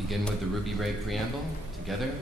begin with the Ruby Ray preamble together.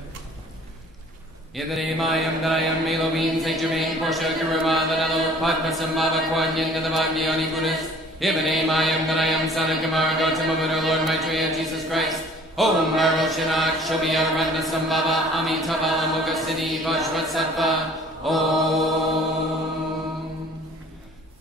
In the name I am that I am, Elohim, Saint Germain, Portia, Guru Ma, Lanello, Padmasambhava, Kuan Yin, Nidavagni, Ani Buddhist. In the name I am that I am, Sanat Kumara, Gautama Buddha, Lord Maitreya, Jesus Christ. Om Maro Shinak, Shobhya, Ratnasambhava, Amitabha, Amoghasiddhi, Vajrasattva. Om.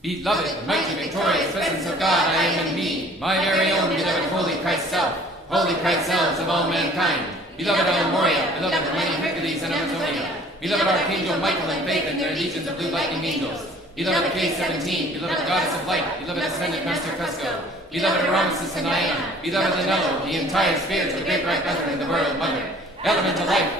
Beloved, mighty, victorious presence of God, I am in me, my very own beloved Holy Christ self, Holy Christ selves of all mankind. Beloved El Morya, beloved the mighty Hercules and Amazonia, beloved Archangel Michael and Faith and their legions of blue lightning angels, beloved K-17, beloved the Goddess of Light, beloved Ascended Master Cuzco, beloved Oromasis and Ion, beloved Lanello, the entire spirits of the great bright brethren in the world, Mother, elemental life,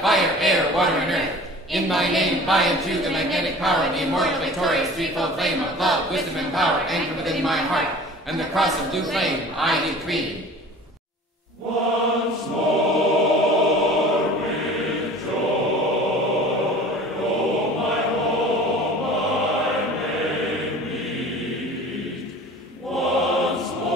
fire, air, water, and earth, in my name, by and through the magnetic power of the immortal, victorious, threefold flame of love, wisdom, and power anchored within my heart, and the cross of blue flame, I decree. Once more.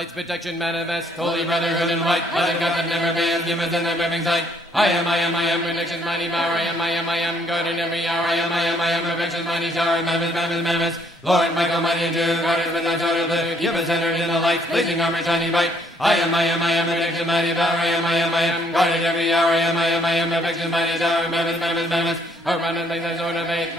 Light's protection manifest, holy brotherhood in white, blood God that never fails, give in the burning sight. I am, I am, I am, predictions, mighty power, I am, I am, I am, God in every hour, I am, I am, I am, perfection, mighty tower, mammoth, mammoth, mammoth. Lord, Michael, mighty and true, God is with us, total blue, give us entered in the light, blazing armor, shining bright. I am, I am, I am, prediction, mighty power, I am, I am, I am, God in every hour, I am, I am, I am, perfection, mighty tower, mammoth, mammoth, mammoth. Around and like the sword of faith,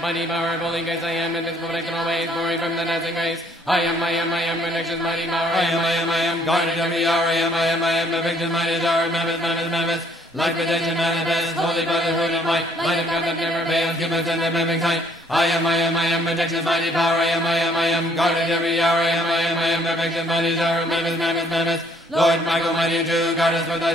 mighty power, holy grace, I am, invincible, protection always, glory from the dancing grace. I am, I am, I am, prediction, mighty power, I am, I am, I am, God in every hour, I am, I am, I am, perfection, mighty tower, mammoth, mammoth, mammoth. Light protection manifest, holy brotherhood and might, light of God that never fails, give us in the living sight. I am, I am, I am, protection, mighty power, I am, I am, I am, guarded every hour, I am, I am, I am, perfection, mighty tower, mammoth, mammoth, mammoth. Lord Michael, mighty and true, guard us with thy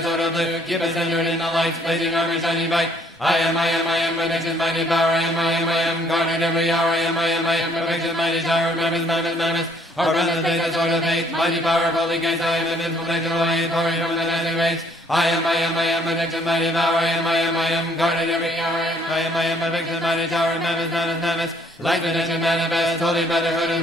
sword of blue, keep us centered in the lights, blazing armor, shining bright. I am, I am, I am, protection, mighty power, I am, I am, I am, guarded every hour, I am, I am, I am, perfection, mighty tower, mammoth, mammoth, mammoth. Our brothers, faith, the sword of faith, mighty power, holy gates, I am, invincible, nature, light, glory from the dancing race. I am, I am, I am, protection, mighty power, I am, I am, I am, guarded every hour, I am, I am, I am, mighty tower, mammoth, mammoth, mammoth. Light, protection, manifest, holy brotherhood and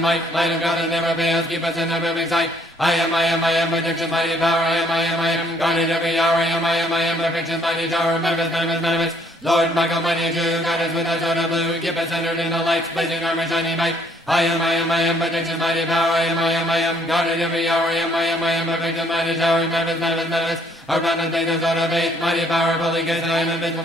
might, light of God that never fails, keep us in the perfect sight. I am, I am, I am, protection, mighty power, I am, I am, I am, guarded every hour, I am, I am, I am, perfection, mighty tower, mammoth, mammoth, mammoth. Lord Michael, mighty true, guide with thy sword of blue, keep us centered in the lights, blazing armor, shining bright. I am, I am, I am, protection, mighty power, I am, I am, I am, guarded every hour, I am, I am, I am, perfection, mighty tower, mammoth, mammoth, mammoth. Our abundant faith and sword of faith, mighty power, holy gates, I am invincible,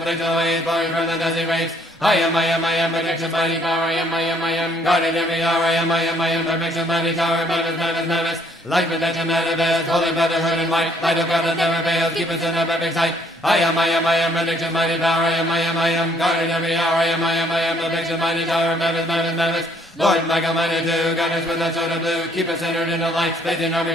protection, ways, pouring from the dancing race. I am, I am, I am, protection, mighty power, I am, I am, I am, guarded every hour, I am, I am, I am, perfection, mighty tower, mammoth, mammoth, mammoth. Light, protection, manifest, holy brotherhood and light, light of God that never fails, keep us in the perfect sight. I am, I am, I am, protection, mighty power, I am, I am, I am, guarded every hour, I am, I am, I am, perfection, mighty tower, mammoth, mammoth, mammoth. Lord Michael, mighty two, guide us with the sword of blue, keep us centered in the lights, blazing armor,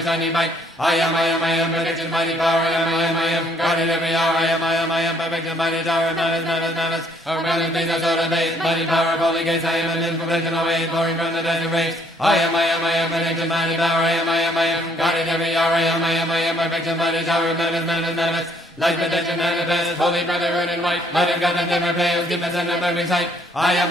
shining bright. I am, I am, I am, protection, mighty power, I am, I am, I am, guarded every hour, I am, I am, I am, perfection, mighty tower, mammoth, mammoth, mammoth. Our brothers, faith, the sword of faith, mighty power, holy gates, I am, invincible, protection, away, pouring from the desert race. I am, I am, I am, protection, mighty power, I am, I am, I am, guarded every hour, I am, I am, I am, perfection, mighty tower, mammoth, mammoth, mammoth. Light protection manifest, holy brotherhood and white, light of God that never fails, give us the perfect sight. I am,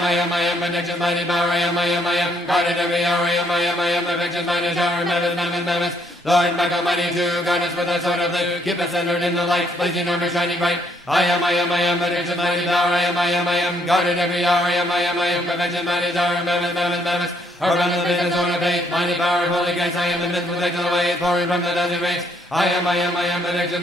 I am, I am, protection, mighty power, I am, I am, I am, guarded every hour, I am, I am, I am, perfection, mighty tower, mammoth, mammoth, mammoth. Lord Michael, mighty two, guard us with thy sword of blue, keep us centered in the lights, blazing armor, shining bright. I am, I am, I am, protection, mighty power, I am, I am, I am, guarded every hour, I am, I am, I am, perfection, mighty tower, mammoth, mammoth, mammoth. Brothers, faith, and sword of faith, mighty power, holy gates, I am the invincible, protected away, pouring from the dancing race. I am, I am, I am, protection,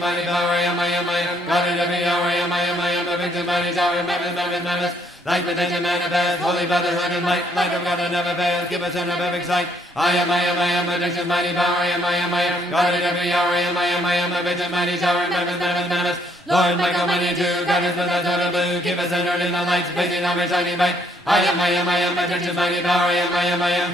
mighty power, I am, I am, I am, guarded every hour, I am, I am, I am, perfection, mighty tower, mammoth, mammoth, mammoth. Light protection manifest, holy brotherhood and light, light of God that never fails, give us in a perfect sight. I am, I am, I am, protection, mighty power, I am, I am, I am, guarded every hour, I am, I am, I am, perfection, mighty tower, mammoth, mammoth, mammoth. Lord Michael, mighty two, guide us with thy sword of blue, keep us in the lights, blazing armor, shining bright. I am, I am, I am, protection, mighty power, I am, I am, I am,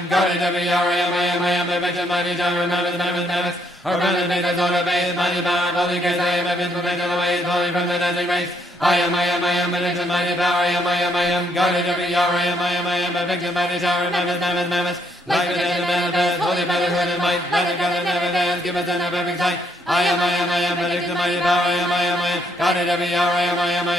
guarded every hour, I am, I am, I am, perfection, mighty tower, mammoth, mammoth, mammoth. Our brothers, faith, sword of faith, mighty power, holy gates, I am, invincible, protected away, falling from the dancing race. I am, I am, I am, protection, mighty power, I am, I am, I am, guarded every hour, I am, I am, I am, perfection, mighty tower, mammoth, mammoth, mammoth. Light protection, manifest, holy brotherhood and might, light of God that never fails, give us in a perfect sight. I am, I am, I am, protection, mighty power, I am, I am, I am, guarded every hour, I am, I am, I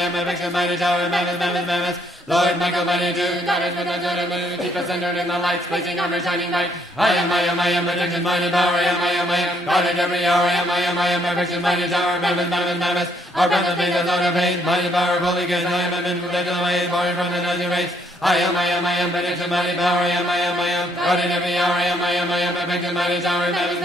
am, perfection, mighty tower, mammoth, mammoth, mammoth. Lord Michael, guide us with the sword of keep us centered in the lights, blazing armor, shining bright. I am, I am, I am, protection, mighty power, I am, I am, I am, guarded every hour, I am, I am, I am, perfection, mighty tower, mammoth, mammoth, mammoth. Our brothers, faith, and sword of faith, mighty power, holy gates, I am, invincible, protected away, pouring from the dancing race. I am, I am, I am, protection, mighty power, I am, I am, I am, guarded every hour, I am, I am, I am, perfection, mighty tower, mammoth,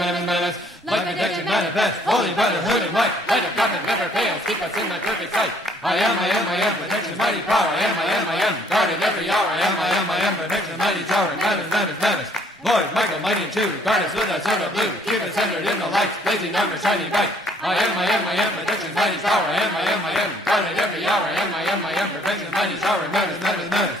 mammoth, mammoth. Light protection manifest, holy brotherhood and light, light of God that never fails, keep us in thy perfect sight. I am, I am, I am, protection, mighty power, I am, I am, I am, guarded every hour, I am, I am, I am, protection, mighty tower, mammoth, mammoth, mammoth. Lord, Michael, mighty and true, guard us with thy sword of blue, keep us centered in the lights, blazing armor, shining bright. I am, I am, I am, protection, mighty power, I am, I am, I am, guarded every hour, I am, I am, I am, protection, mighty tower, mammoth, mammoth,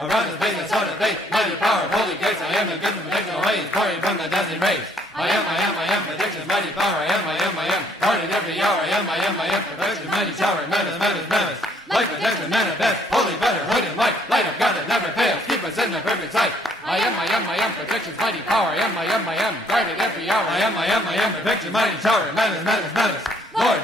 mammoth. Around us, faith, and sword of faith, mighty power, holy gates, I am, the good protection ways, pouring from the dancing rays. I am, I am, I am, protection, mighty power, I am, I am, I am, guarded every hour, I am, I am, I am, protection, mighty tower, mammoth, mammoth, mammoth. Light protection, manifest, holy brotherhood and light, light of God that never fails, keep us in the perfect sight. I am, I am, I am, protection, mighty power, I am, I am, I am, guarded every hour, I am, I am, I am, protection, mighty tower, mammoth, mammoth, mammoth. Lord,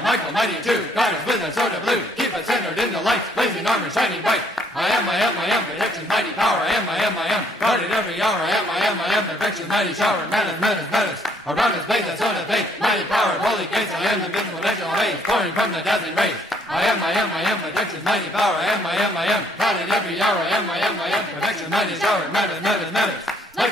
Michael, mighty two, guide us with a sword of blue, keep us in the lights, blazing armor, shining bright. I am, I am, I am, protection, mighty power, I am, I am, I am, guarded every hour, I am, I am, I am, perfection, mighty shower, mammoth, mammoth, mammoth. Around us, blaze the sword of faith, mighty power, holy gates, I am, invincible, national ways, pouring from the dazzling rays. I am, I am, I am, protection, mighty power, I am, I am, I am, guarded every hour, I am, I am, I am, perfection, mighty shower, mammoth, mammoth, mammoth. Light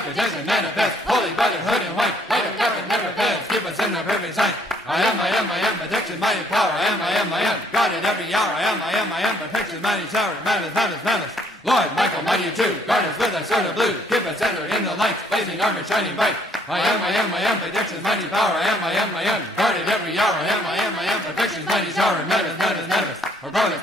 protection, manifest, holy brotherhood and white, light of God never fails, keep us in the perfect sight. I am, I am, I am, protection, mighty power, I am, I am, I am, guarded every hour, I am, I am, I am, protection, mighty tower, mammoth, mammoth, mammoth. Lord, Michael, mighty two, guard us with a sword of blue, keep us centered in the lights, blazing armor, shining bright. I am, I am, I am, protection, mighty power, I am, I am, I am, guarded every hour, I am, I am, I am, protection, mighty tower, mammoth, mammoth. Above his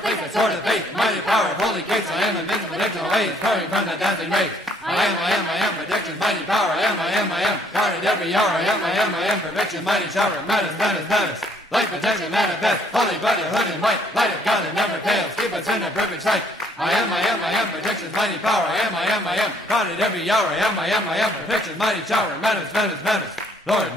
face, a sword of faith, mighty power holy grace. I am invincible, dimensional ways, pouring from the dancing rays. I am, I am, I am, protection, mighty power. I am, I am, I am, guarded every hour. I am, I am, I am, perfection, mighty shower. Madness, madness, madness. Light protection, manifest, holy brotherhood and white. Light of God that never fails, keep us in a perfect sight. I am, I am, I am, protection's mighty power. I am, I am, I am, guarded every hour. I am, I am, I am, perfection's mighty shower. Madness, madness, madness. Lord,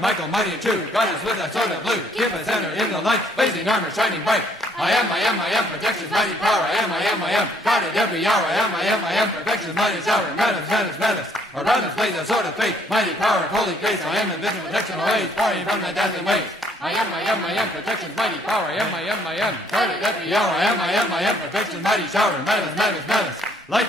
Michael, mighty and true, guard us with a sword of blue. Keep us centered in the light, blazing armor shining bright. I am, I am, I am, protection's mighty power. I am, I am, I am, guarded every hour. I am, I am, I am, perfection's mighty shower. Madness, madness, madness. Around us blaze a sword of faith, mighty power holy grace. I am invincible, protection ways, pouring from the dazzling waves. I am, I am, I am, protection's mighty power. I am, I am, I am, guarded every hour. I am, I am, I am, perfection's mighty shower. Madness, madness, madness. Light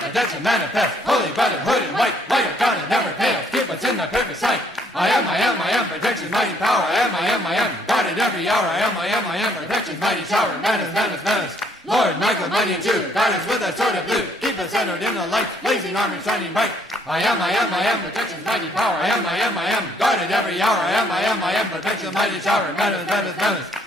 protection manifest, holy brotherhood in white. Light of God that never fails, keep us in the perfect sight. I am, I am, I am, protection's mighty power. I am, I am, I am, guarded every hour. I am, I am, I am, protection's mighty shower. Madness, madness, madness. Lord, Michael, mighty and true, guard us with a sword of blue. Keep us centered in the light, blazing armor shining bright. I am, I am, I am, protection's mighty power. I am, I am, I am, guarded every hour. I am, I am, I am, protection's mighty shower. Madness, madness, madness.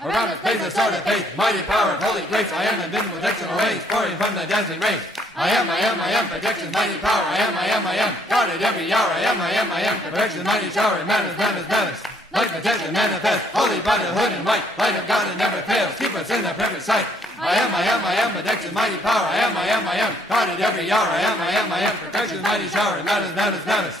Around us blaze a sword of faith, mighty power holy grace. I am invincible, protection ways, pouring from the dancing rays. I am, I am, I am, protection's mighty power. I am, I am, I am, guarded every hour. I am, I am, I am, protection's mighty shower. Madness, madness, madness. Light protection manifest, holy brotherhood in white. Light of God that never fails, keep us in the perfect sight. I am, I am, I am, protection's mighty power. I am, I am, I am, guarded every hour. I am, I am, I am, protection's mighty shower. Madness, madness, madness.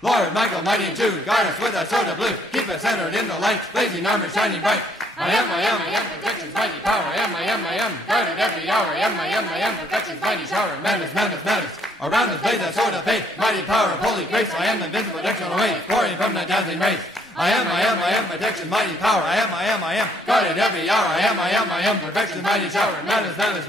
Lord, Michael, mighty true, guard us with a sword of blue. Keep us centered in the light, blazing armor shining bright. I am, I am, I am, protection's mighty power. I am, I am, I am, guarded every hour. I am, I am, I am, protection's mighty shower. Madness, madness, madness. Around us blaze a sword of faith, mighty power of holy grace. I am invincible, protection away, pouring from the dazzling rays. I am, I am, I am, protection's mighty power. I am, I am, I am, guarded every hour. I am, I am, I am, perfection's mighty shower. Madness, madness,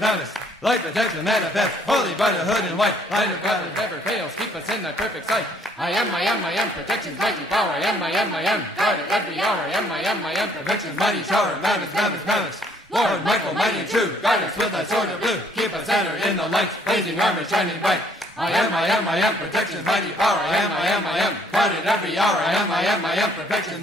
madness. Light protection manifest, holy brotherhood in white. Light of God that never fails, keep us in the perfect sight. I am, I am, I am, protection's mighty power. I am, I am, I am, guarded every hour. I am, I am, I am, perfection's mighty shower. Madness, madness, madness. Lord, Michael, mighty and true, guard us with thy sword of blue. Keep us centered in the light, blazing armor shining bright. I am, I am, I am, protection's mighty power. I am, I am, I am, guarded every hour. I am, I am, I am, perfection's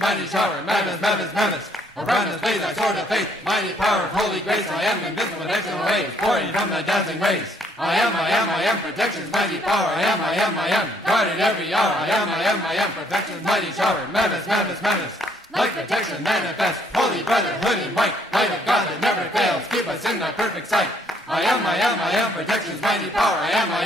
mighty shower. Madness, madness, madness. Around us blaze thy sword of faith, mighty power of holy grace. I am invincible, excellent ways, pouring from the dazzling rays. I am, I am, I am, protection's mighty power. I am, I am, I am, guarded every hour. I am, I am, I am, perfection's mighty shower. Madness, madness, madness. Light protection manifest, holy brotherhood in white. Light of God that never fails, keep us in thy perfect sight. I am, I am, I am, protection's mighty power. I am, I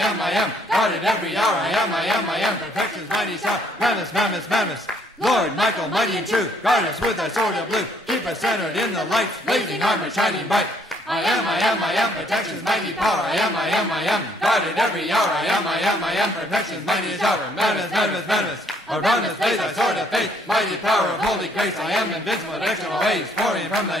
am, I am, guarded every hour. I am, I am, I am, perfection's mighty shower. Madness, madness, madness. Lord, Michael, mighty and true, guard us with thy sword of blue. Keep us centered in the lights, blazing armor shining bright. I am, I am, I am, protection's mighty power. I am, I am, I am, guarded every hour. I am, I am, I am, perfection's mighty shower. Madness, madness, madness. Around us blaze thy sword of faith, mighty power of holy grace. I am invincible, excellent ways, pouring from thy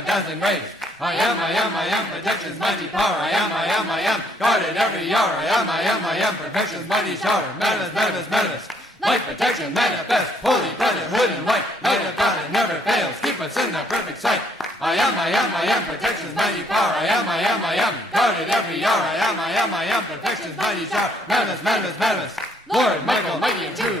dazzling rays. I am, I am, I am, protection's mighty power. I am, I am, I am, guarded every hour. I am, I am, I am, perfection's mighty shower. Madness, madness, madness. Light protection manifest, holy brotherhood in white. Light of God that never fails, keep us in the perfect sight. I am, I am, I am, protection's mighty power. I am, I am, I am, guarded every hour. I am, I am, I am, perfection's mighty shower. Madness, madness, madness. Lord, Michael, mighty and true,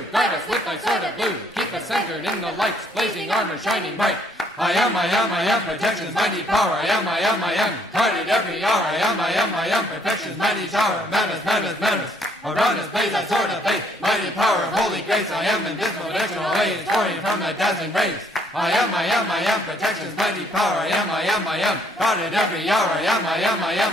guard us with thy sword of blue. Keep us centered in the lights, blazing armor shining bright. I am, I am, I am, protection's mighty power. I am, I am, I am, guarded every hour. I am, I am, I am, perfection's mighty shower. Madness, madness, madness. Around us blaze thy sword of faith, mighty power of holy grace. I am invincible, excellent ways, pouring from the dazzling rays. I am, I am, I am, protection's mighty power. I am, I am, I am, guarded every hour. I am, I am, I am,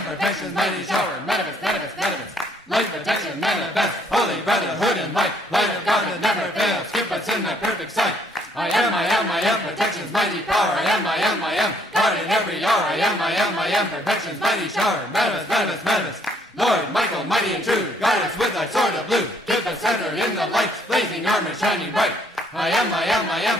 perfection's mighty shower. Manifest, manifest, manifest. Light protection manifest, holy brotherhood and light. Light of God that never fails, keep us in the perfect sight. I am, I am, I am, protection's mighty power. I am, I am, I am, guarded every hour. I am, I am, I am, perfection's mighty shower. Manifest, manifest, manifest. Lord, Michael, mighty and true, guide us with thy sword of blue. Keep us center in the lights, blazing armor shining bright. I am, I am, I am,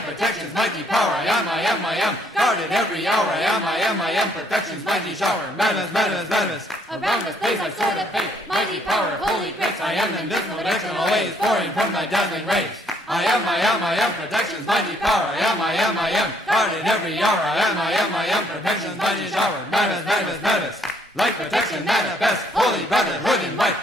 protection's mighty power. I am, I am, I am, guarded every hour. I am, I am, I am, perfection's mighty shower. Madness, madness, madness. Around us blaze thy sword of faith, mighty power holy grace. I am invincible, protection always, pouring from thy dazzling rays. I am, I am, I am, protection's mighty power. I am, I am, I am, guarded every hour. I am, I am, I am, perfection's mighty shower. Madness, madness, madness. Light protection manifest, holy brotherhood in white.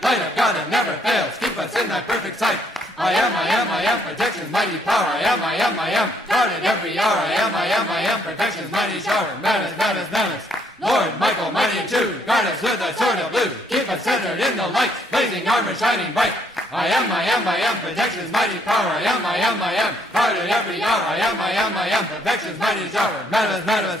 Light of God that never fails, keep us in thy perfect sight. I am, I am, I am, protection's mighty power. I am, I am, I am, guarded every hour. I am, I am, I am, perfection's mighty shower. Madness, madness, madness. Lord Michael, mighty true, guard us with thy sword of blue. Keep us centered in the lights, blazing armor shining bright. I am, I am, I am, protection's mighty power. I am, I am, I am, guarded every hour. I am, I am, I am, perfection's mighty shower. Madamus, madamus,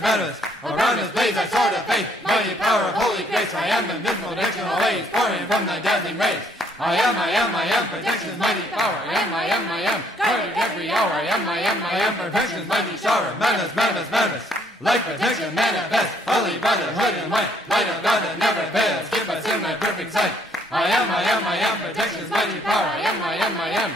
madamus, around us blaze thy sword of faith. Mighty power of holy grace, I am invincible, protection always, pouring from thy dazzling rays. I am, I am, I am, protection's mighty power. I am, I am, I am, guarded every hour. I am, I am, I am, perfection's mighty shower. Madamus, madamus, madamus. Light protection manifest, holy brotherhood and white, light of God that never fails, keep us in thy perfect sight. I am, I am, I am, protection's mighty power. I am, I am, I am,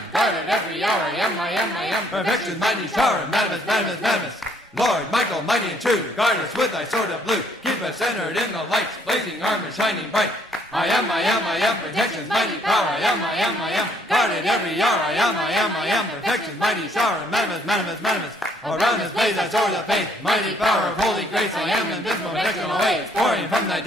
guarded every hour. I am, I am, I am, perfection's mighty shower. Madamus, madamus, madamus. Lord, Michael, mighty and true, guard us with thy sword of blue. Keep us centered in the lights, blazing armor shining bright. I am, I am, I am, protection's mighty power. I am, I am, I am, guarded every hour. I am, I am, I am, perfection's mighty shower. Madamus, madamus, madamus. Around us blaze thy sword of faith, mighty power of holy grace. I am invincible, protection always, pouring from thy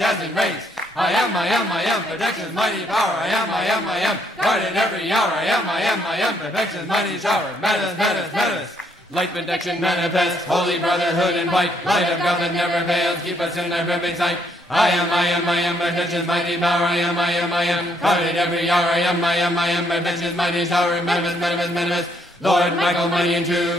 dazzling rays. I am, I am, I am, protection's mighty power. I am, I am, I am, guarded every hour. I am, I am, I am, perfection's mighty shower. Madamus, madamus, madamus. Light protection manifest, holy brotherhood and white, light of God that never fails, keep us in thy perfect sight. I am, I am, I am, my protection's mighty power, I am, I am, I am, guarded every hour, I am, I am, I am, my protection's mighty tower, minimus, minimus, minimus. Lord Michael, mighty and true,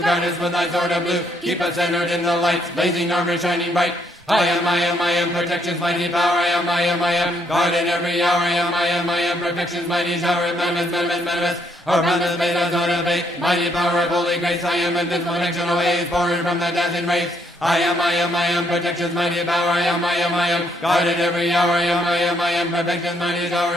guard us with thy sword of blue, keep us centered in the lights, blazing armor shining bright. I am, I am, I am, protection's mighty power, I am, I am, I am, guarded every hour, I am, I am, I am, perfection's mighty shower, minimus, minimus, minimus. Around us made us out of faith, mighty power of holy grace, I am invincible, protection always, pouring from the dazzling rays. I am, I am, I am, protection's mighty power, I am, I am, I am, guarded every hour, I am, I am, I am, perfection's mighty tower,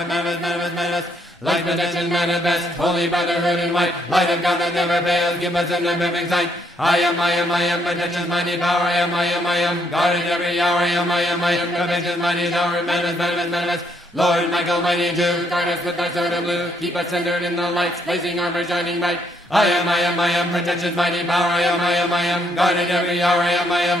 minimus, minimus, minimus. Light protection manifest, holy brotherhood in white, light of God that never fails, give us the perfect sight. I am, I am, I am, protection's mighty power, I am, I am, I am, guarded every hour, I am, I am, I am, perfection's mighty tower, manifest, manifest, manifest. Lord, Michael, mighty and true, guard us with thy sword of blue, keep us centered in the lights, blazing armor shining bright. I am, I am, I am, protection's mighty power, I am, I am, I am, guarded every hour, I am, I am,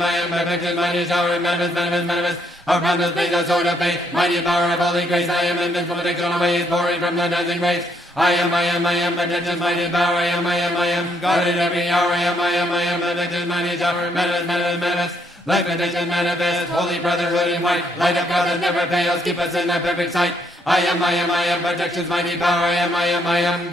I am, perfection's mighty tower, manifest, manifest, manifest. Around us blaze a sword of faith, mighty power of holy grace, I am invincible, protection always, pouring from the dazzling rays. I am, I am, I am, protection's mighty power, I am, I am, I am, guarded every hour, I am, I am, I am, protection's mighty tower, manifest, manifest, manifest. Light protection manifest, holy brotherhood in white, light of God that never fails, keep us in thy perfect sight. I am, I am, I am, protection's mighty power, I am, I am, I am,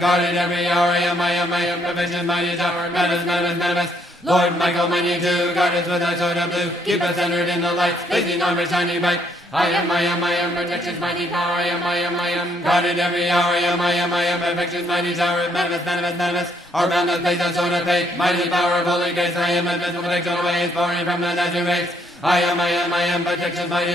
guarded every hour, I am, I am, I am, perfection's mighty tower, manifest, manifest, manifest. Lord Michael, mighty too, guard us with thy sword of blue, keep us centered in the lights, blazing armor shining bright. I am, I am, I am, protection's mighty power, I am, I am, I am, guarded every hour, I am, I am, I am, perfection's mighty tower, manifest, manifest, manifest. Around us blaze a sword of faith, mighty power of holy grace, I am invincible, protection always, pouring from the dazzling rays. I am, I am, I am, protection's mighty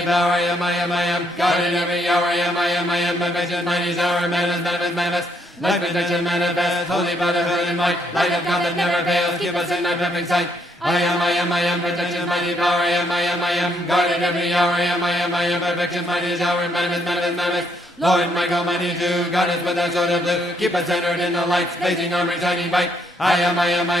power, I am, I am, I am, guarded every hour, I am, I am, I am, perfection's mighty tower, manifest, manifest, manifest. Light protection manifest, holy brotherhood and might, light of God that never fails, keep us in thy perfect sight. I am, I am, I am, protection's mighty power, I am, I am, I am, guarded every hour, I am, I am, I am, perfection's mighty tower, manifest, manifest, manifest. Lord, Michael, mighty too, guard us with thy sword of blue, keep us centered in the lights, blazing armor shining bright. I am, I am, I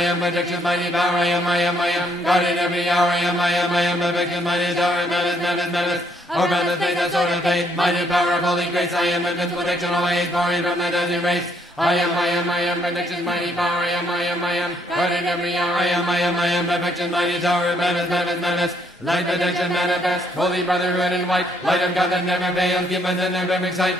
am, protection's mighty power, I am, I am, I am, guarded every hour, I am, I am, I am, perfection's mighty tower, manifest, manifest, manifest. Around us blaze a sword of faith, mighty power of holy grace, I am invincible, protection always, pouring from the dazzling rays. I am, I am, I am, protection's mighty power, I am, I am, I am, guarded every hour, I am, I am, I am, perfection's mighty tower, manifest, manifest, manifest. Light protection manifest, holy brotherhood in white, light of God that never fails, keep us in their perfect sight.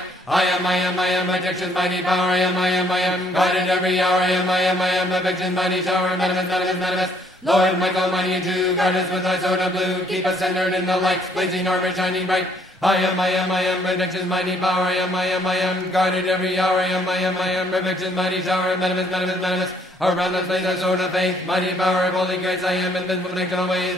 I am, I am, I am, protection's mighty power, I am, I am, I am, guarded every hour, I am, I am, I am, perfection's mighty tower, manifest, manifest, manifest. Lord, Michael, mighty and true, guard us with thy sword of blue, keep us centered in the lights, blazing armor shining bright. I am, I am, I am, protection's mighty power, I am, I am, I am, guarded every hour, I am, I am, I am, perfection's mighty tower, manifest, manifest, manifest. Around us blaze a sword of faith, mighty power of holy grace, I am invincible, protection always,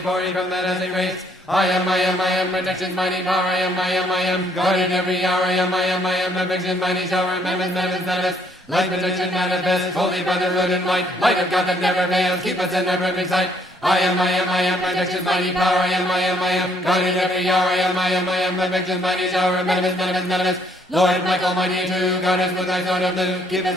pouring from that dazzling rays. I am, I am, I am, protection's mighty power, I am, I am, I am, guarded every hour, I am, I am, I am, perfection's mighty tower, manifest, manifest, manifest. Light protection manifest, holy brotherhood in white, light of God that never fails, keep us in our perfect sight. I am, I am, I am, protection's mighty power, I am, I am, I am, guarded every hour, I am, I am, I am, perfection's mighty tower, manifest, manifest, manifest. Lord, Michael, mighty true, guard us with thy sword of blue, keep us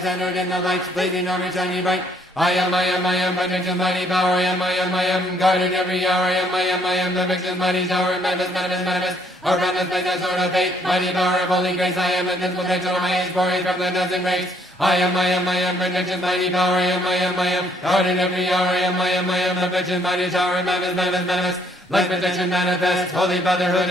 centered in the lights, blazing armor shining bright. I am, I am, I am, protection's mighty power, I am, I am, I am, guarded every hour, I am, I am, I am, perfection's mighty tower, manifest, manifest, manifest. Around us like the sword of fate, mighty power of holy grace, I am invincible, nature my age, glory from the dancing race. I am, I am, I am, protection, mighty power, I am, I am, I am, God in every hour, I am, I am, I am, affection, mighty tower, manifest, manifest, manifest. Light protection manifest, holy brotherhood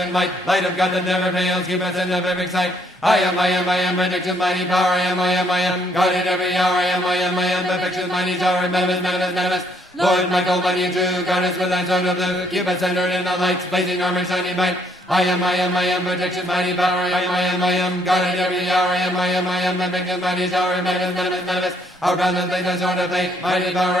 and might, light of God that never fails, keep us in the perfect sight. I am, I am, I am, protection, mighty power, I am, I am, I am, God in every hour, I am, I am, I am, perfection, mighty tower, manifest, manifest, manifest. Lord Michael, mighty and true, us with thy sword of blue, keep us centered in the lights, blazing armor, shining bright. I am, I am, I am, protection, mighty power, I am, I am, I am, God in every hour, I am, I am, I am, perfection, mighty tower, manifest, manifest, manifest. Our is laid the sword of faith, mighty power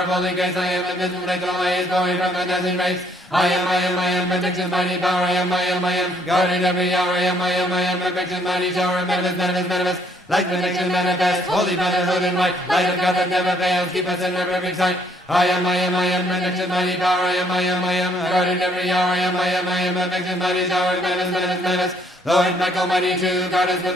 of holy grace, I am invincible, take all ways, glory from the dancing race. I am, I am, I am, protection, mighty power, I am, I am, I am, God in every hour, I am, I am, I am, perfection, mighty tower, manifest, manifest, manifest. Light protection manifest, holy brotherhood and might, light of God that never fails, keep us in the perfect sight. I am, I am, I am, protection, mighty power, I am, I am, I am, God in every hour, I am, I am, I am, perfection, mighty tower, manifest, manifest, manifest. Lord Michael, mighty true, guard us with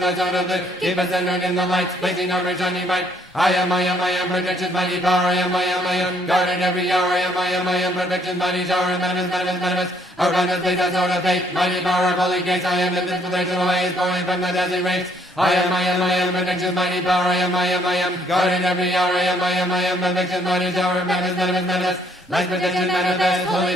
thy sword of blue, keep us centered in the lights, blazing armor, shining bright. I am, I am, I am, protection, mighty power, I am, I am, I am, in every hour, I am, I am, I am, protection, mighty tower, manifest, manifest, manifest. Around us, blaze the sword of faith, mighty power of holy grace, I am invincible, there to the ways, going from the dancing race. I am, I am, I am, protection, mighty power, I am, I am, I am, in every hour, I am, I am, I am, protection, mighty tower, manifest, manifest, manifest. Light protection manifest, holy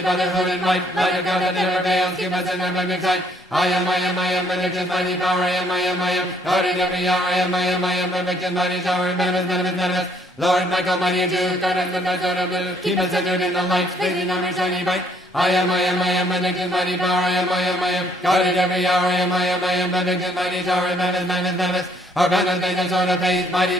brotherhood and might, light of God that never fails, keep us in the perfect sight. I am, I am, I am, protection, mighty power, I am, I am, I am, God in every hour, I am, I am, I am, protection, mighty tower, manifest, manifest, manifest. Lord Michael, mighty and true, guard us with thy of blue, keep us centered in the light, blazing armor, shining bright. I am, I am, I am, protection, mighty power, I am, I am, I am, God in every hour, I am, I am, I am, protection, mighty tower, manifest, manifest, manifest. Our banner lays the sword of faith, mighty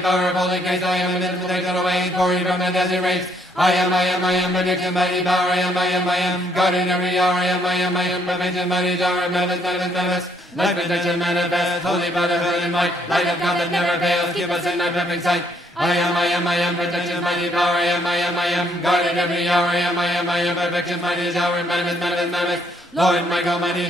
power of holy grace, I am invincible, take on away, pouring from the desert race. I am, I am, I am, protection, mighty power, I am, I am, I am, God in every hour, I am, I am, I am, protection, mighty tower, manifest, manifest, manifest. Light protection manifest, holy brotherhood and might, light of God that never fails, keep us in thy perfect sight. I am, I am, I am, protection, mighty power, I am, I am, I am, God in every hour, I am, I am, I am, perfection, mighty tower, manifest, manifest, manifest. Lord Michael, mighty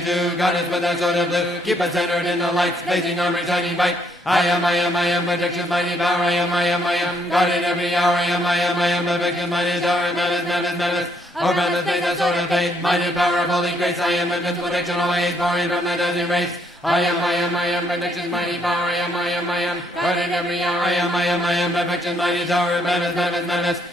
too, God is with thy sword of blue, keep us centered in the lights, blazing armor, shining bright. I am, I am, I am, protection, mighty power, I am, I am, I am, God in every hour, I am, I am, I am, perfection, mighty tower, manifest, manifest, manifest. Around us, the sword of faith, mighty power of holy grace, I am invincible, protection, always, pouring from the desert race. I am, I am, I am, protection, mighty power, I am, I am, I am, God in every hour, I am, I am, I am, perfection, mighty tower, manifest, manifest, manifest.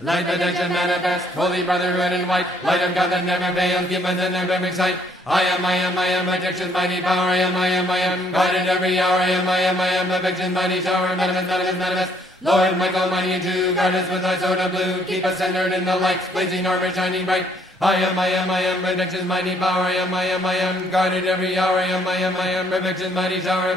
Light protection manifest, holy brotherhood in white, light of God that never fails, give us in their perfect sight. I am, I am, I am, protection, mighty power, I am, I am, I am, God in every hour, I am, I am, I am, perfection, mighty tower, manifest, manifest, manifest. Lord Michael, mighty and true, guard us with thy sword of blue, keep us centered in the lights, blazing armor, shining bright. I am, I am, I am, protection, mighty power, I am, I am, I am, guarded every hour, I am, I am, I am, perfection, mighty tower,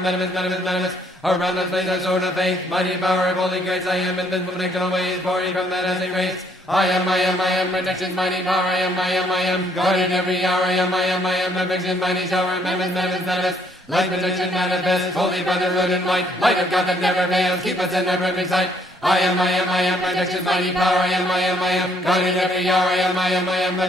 manifest, manifest, manifest. Around us lays the sword of faith, mighty power of holy grace, I am, invincible, protection, always, pouring from that dancing race. I am, I am, I am, protection, mighty power, I am, I am, I am, guarded every hour, I am, I am, I am, perfection, mighty tower, manifest, manifest, manifest. Light protection manifest, holy brotherhood and might, light of God that never fails, keep us in perfect sight. I am, I am, I am, my protection, mighty power, I am, I am, I am, God in every hour, I am, I am, I am, my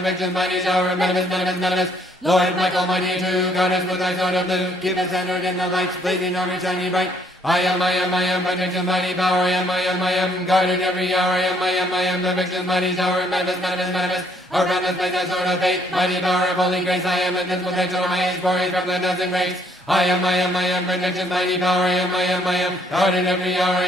perfection, mighty tower, manifest, manifest, manifest. Lord Michael, mighty true, God is with thy sword of blue, keep us centered in the lights, blazing armor, shining bright. I am, I am, I am, my protection, mighty power, I am, I am, I am, God in every hour, I am, I am, I am, perfection, mighty tower, manifest, manifest, manifest. Around us, blaze thy sword of faith, mighty power of holy grace, I am, invincible, protection, all my age, pouring from the dancing race. I am, I am, I am, protection, mighty power, I am, I am, I am, God in every hour, I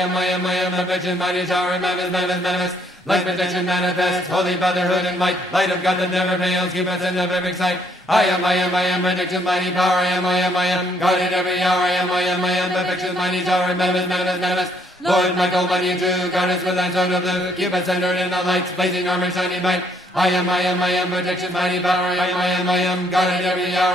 am, I am, I am, perfection, mighty tower, manifest, manifest, manifest. Light protection manifest, holy brotherhood and might, light of God that never fails, keep us in the perfect sight. I am, I am, I am, protection, mighty power, I am, I am, I am, God in every hour, I am, I am, I am, perfection, mighty tower, manifest, manifest, manifest. Lord, Michael, mighty and true, God is with thy sword of blue, keep us centered in the lights, blazing armor, shining bright. I am, I am, I am, protection, mighty power, I am, I am, I am, God in every hour,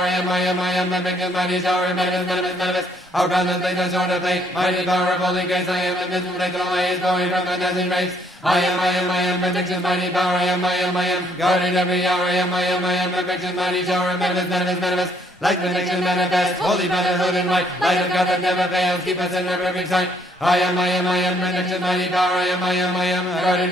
I am, I am, I am, perfection, mighty tower, manifest, manifest, manifest. Our is laid the sword of faith, mighty power of holy grace, I am, invincible, protection, always, going from the dancing race. I am, I am, I am, protection, mighty power, I am, I am, I am, God in every hour, I am, I am, I am, perfection, mighty tower, manifest, manifest, manifest. Light protection manifest, holy brotherhood and might, light of God that never fails, keep us in the perfect sight. I am, I am, I am, protection, mighty power, I am, I am, I am, God in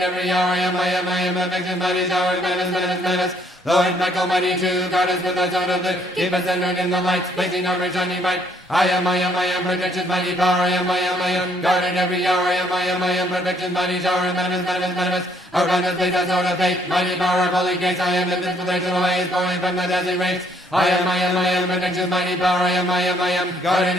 every hour, I am, I am, I am, perfection, mighty tower, manifest, manifest, manifest. Lord, Michael, mighty true, God is with thy sword of blue, keep us centered in the lights, blazing armor, shining bright. I am, I am, I am, protection, mighty power, I am, I am, I am, in every hour, I am, I am, I am, protection, mighty tower, manifest, manifest, manifest. Our banner plays a sword of faith, mighty power of holy grace. I am invincible, there to the ways, born from the dazzling race. I am, I am, I am, protection, mighty power. I am, I am, I am, in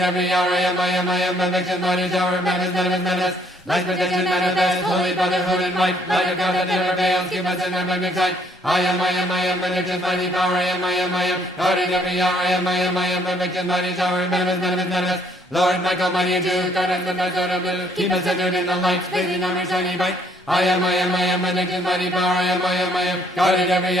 every hour. I am, I am, I am, protection, mighty tower. Manifest, manifest, manifest. Light protection, manifest, holy brotherhood and might. Light of God that never fails, keep us in our perfect sight. I am, I am, I am, protection, mighty power. I am, I am, I am, God in every hour. I am, I am, I am, protection, mighty tower. Manifest, manifest, manifest. Lord, Michael, mighty and true, us with thy sword of blue. Keep us centered in the light, blazing armor, shining bright. I am, I am, I am, protection, mighty power. I am, I am, I am, God in every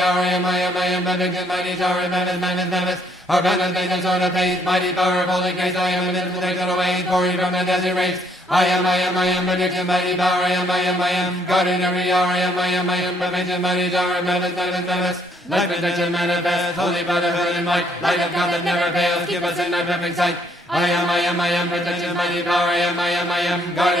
hour. I am, I am, I am, protection, mighty tower. Manifest, manifest, manifest. Our blaze and sword of faith, mighty power of holy grace. I am invincible, there to the ways, pouring from the desert race. I am, I am, I am, mighty power. I am, I am, I am, God in every hour. I am, I am, I am, mighty tower. Manifest, manifest, manifest. Light protection, manifest, holy brotherhood and might. Light of God that never fails, keep us in thy perfect sight. I am, I am, I am, protection, mighty power. I am, I am, I am, God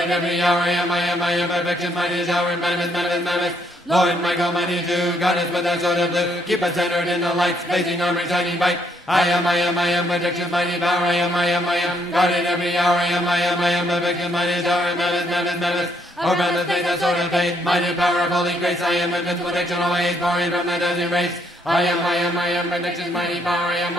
in every hour. I am, I am, I am, perfection, mighty tower. Manifest, manifest, manifest. Lord, Michael, mighty too, God is with us, sword of blue. Keep us centered in the lights, blazing armor, shining bright. I am, I am, I am, protection, mighty power. I am, I am, I am, God in every hour. I am, I am, I am, perfection, mighty tower. Manifest, manifest, manifest. Our banner faith, the sword oh, of faith, mighty power of holy grace. I am invincible, protection always, pouring from the desert race. I am, I am, I am, protection, mighty power. I am,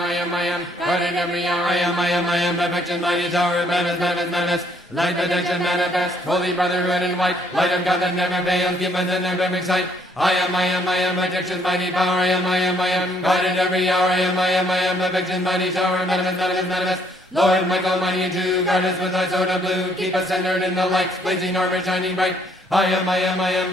I am, I am, God in every hour. I am, I am, I am, perfection, mighty tower. Manifest, manifest, manifest. Light protection manifest, holy brotherhood in white, light of God that never fails, give us in their perfect sight. I am, I am, I am, protection, mighty power. I am, I am, I am, God in every hour. I am, I am, I am, perfection, mighty tower. Manifest, manifest, manifest. Lord, Michael, mighty and true, guard us with thy sword of blue. Keep us centered in the lights, blazing armor, shining bright. I am, I am, I am,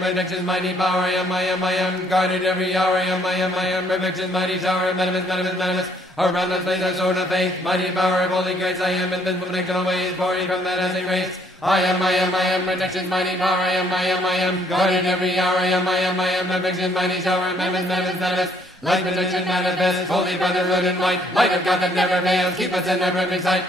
protection, mighty power. I am, I am, I am, guarded every hour. I am, I am, I am, protection, mighty tower. Manifest, manifest, manifest. Around us plays our sword of faith, mighty power of holy grace. I am invincible, protected always, pouring from that dazzling race. I am, I am, I am, protection, mighty power. I am, I am, I am, guarded every hour. I am, I am, I am, protection, mighty tower. Manifest, manifest, manifest. Light protection manifest, holy brotherhood and light, light of God that never fails, keep us in our perfect sight.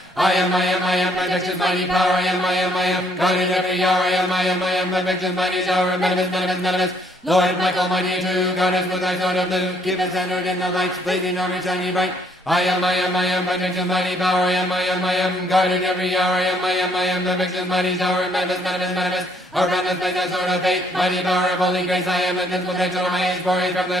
I am, I am, I am, protection, mighty power. I am, I am, I am, God in every hour. I am, I am, I am, protection, mighty tower. Manifest, manifest, manifest. Lord, Michael, mighty true, God is with thy sword of blue. Keep us centered in the lights, blazing armor, shining bright. I am, I am, I am, protection, mighty power. I am, I am, I am, in every hour. I am, I am, I am, protection, mighty tower. Manifest, manifest, manifest. Our banners blaze thy sword of faith, mighty power of holy grace. I am invincible, protection, on my hands, pouring from the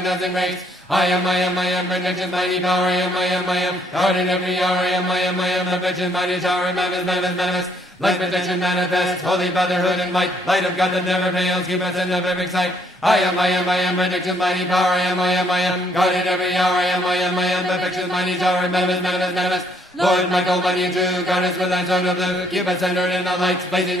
dancing race. I am, I am, I am, protection, mighty power. I am, I am, I am, in every hour. I am, I am, I am, protection, mighty tower. Manifest, manifest, manifest. Light protection manifest, holy brotherhood and might, light of God that never fails, keep us in the perfect sight. I am, I am, I am, protection, mighty power. I am, I am, I am, God in every hour. I am, I am, I am, perfection, mighty tower. Manifest, manifest, manifest. Lord, Michael, mighty and true, God with thy sword of blue. Keep us centered in the lights, blazing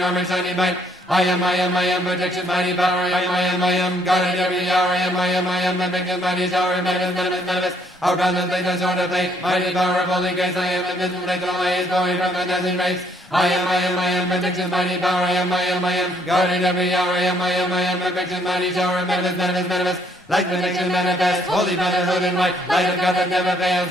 armor, shining bright. I am, I am, I am, protection, mighty power. I am, I am, I am, God in every hour. I am, I am, I am, perfection, mighty tower. Manifest, manifest, manifest. Our banners blaze thy sword of faith, mighty power of holy grace. I am invincible, protected always, going from the dancing race. I am, I am, I am, protection, mighty power. I am, I am, I am, God in every hour. I am, I am, I am, perfection, mighty tower. Manifest, manifest, manifest. Light protection manifest, holy brotherhood and light, light of God that never fails,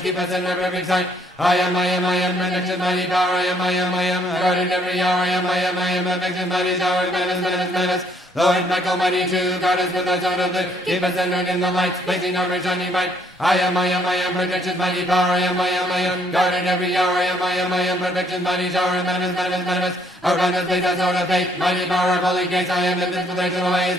keep us in our perfect sight. I am, I am, I am, protection, mighty power. I am, I am, I am, God in every hour. I am, I am, I am, perfection, mighty tower. Manifest, manifest, manifest. Lord, Michael, mighty true, God is with us out of the keep us centered in the lights, blazing armor, shining bright. I am, I am, I am, protection, mighty power. I am, I am, I am, in every hour. I am, I am, I am, protection, mighty tower. Manifest, manifest, manifest. Our banners blaze us out of faith, mighty power of holy grace. I am invincible, there to the ways,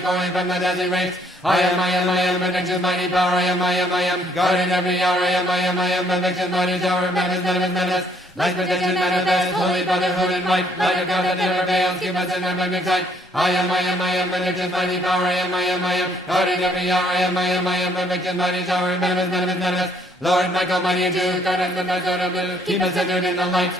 pouring from the dazzling race. I am, I am, I am, protection, mighty power. I am, I am, I am, in every hour. I am, I am, I am, protection, mighty tower. Manifest, manifest, manifest. Light protection manifest, holy brotherhood and might, light of God that never fails, keep us in our perfect sight. I am, I am, I am, protection, mighty power. I am, I am, I am, God in every hour. I am, I am, I am, protection, mighty tower. Manifest, manifest, manifest. Lord, Michael, mighty and true, God and the sword of blue, keep us centered in the lights,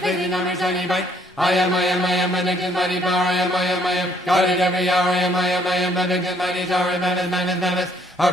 blazing armor, shining bright. I am, I am, I am, protection, mighty power. I am, I am, I am, God in every hour. I am, I am, I am, protection, mighty tower. Manifest, manifest, manifest. Our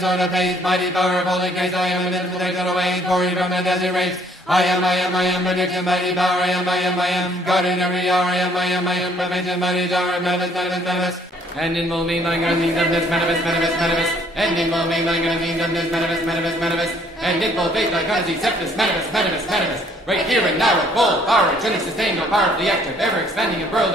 sword of faith, mighty power of holy grace. I am invincible, there to the ways, pouring from the desert race. I am, I am, I am, mighty power. I am, I am, I am, God in every hour. I am, I am, I am, mighty tower. Manifest, manifest, manifest. And in moving like a things of this manifest, manifest, manifest. And in moving like a things of this manifest, manifest, manifest. And full faith like God is accept this manifest, manifest, manifest. Right here and now with full power, eternally sustained, no power of the active, ever expanding and world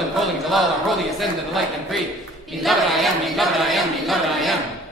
unfolding till all are holy ascend in the light and free. Beloved I am, beloved I am, beloved I am.